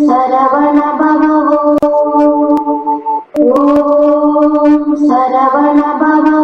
சரவண பவோ ஓம் சரவண பவோ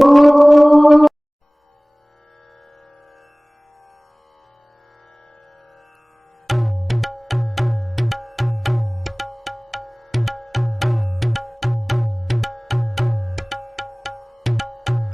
ஓம்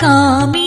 காமியத்தழுந்தி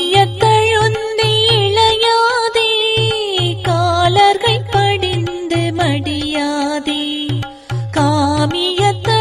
कामि यत्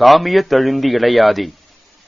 காமிய தழுந்தி இளையாதி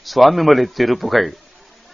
சுவாமிமலை திருப்புகழ்.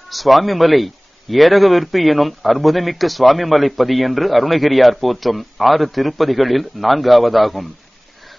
சுவாமிமலை ஏரகவிற்பு எனும் அற்புதமிக்க சுவாமிமலை பதி என்று அருணகிரியார் போற்றும் ஆறு திருப்பதிகளில் நான்காவதாகும்.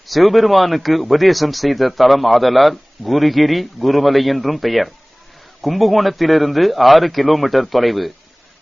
சிவபெருமானுக்கு உபதேசம் செய்த தலம் ஆதலால் குருகிரி குருமலை என்றும் பெயர். கும்பகோணத்திலிருந்து ஆறு கிலோமீட்டர் தொலைவு.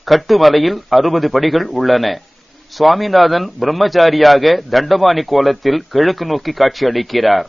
கட்டுமலையில் அறுபது படிகள் உள்ளன. சுவாமிநாதன் பிரம்மச்சாரியாக தண்டபாணி கோலத்தில் கிழக்கு நோக்கி காட்சியளிக்கிறார்.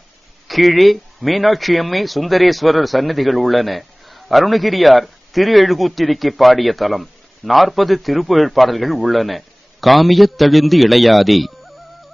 கீழே மீனாட்சியம்மை சுந்தரேஸ்வரர் சன்னதிகள் உள்ளன. அருணகிரியார் திரு எழுகூத்திரிக்கு பாடிய தலம். நாற்பது திருப்புகழ் பாடல்கள் உள்ளன. காமியத் தழுந்து இளையாதே.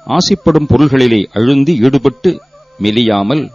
ஆசைப்படும் பொருள்களிலே அழுந்து ஈடுபட்டு மெலியாமல்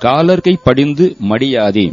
காலர்கை படிந்து மடியாதே.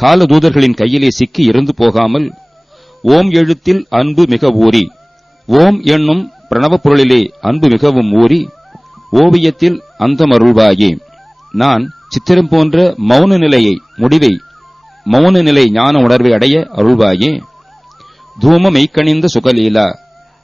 காலதூதர்களின் கையிலே சிக்கி இறந்து போகாமல் ஓம் எழுத்தில் அன்பு மிக ஊறி. ஓம் என்னும் பிரணவப் பொருளிலே அன்பு மிகவும் ஊறி. ஓவியத்தில் அந்தமருள்வாயே. நான் சித்திரம் போன்ற மௌன நிலையை முடிவை மௌன நிலை ஞான உணர்வை அடைய அருள்வாயே. தூம மெய்க்கணிந்த சுகலீலா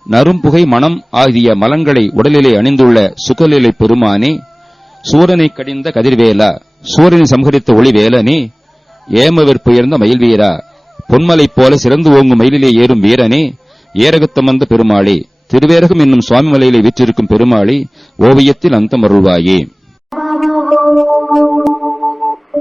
நறும்புகை மனம் ஆகிய மலங்களை உடலிலே அணிந்துள்ள சுகலீலை பெருமானே சூரனை கடிந்த கதிர்வேலா சூரியனை சம்ஹரித்த ஒளிவேலனே ஏமவிற்புயர்ந்த மயில்வீரா பொன்மலைப் போல சிறந்து ஓங்கும் மயிலிலே ஏறும் வீரனே ஏரகத்தமர்ந்த பெருமாளே திருவேரகம் என்னும் சுவாமி மலையிலே வீற்றிருக்கும் பெருமாளே ஓவியத்தில் அந்தமருள்வாயே.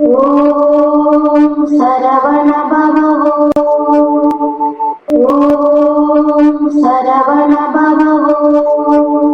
ॐ सरवणभव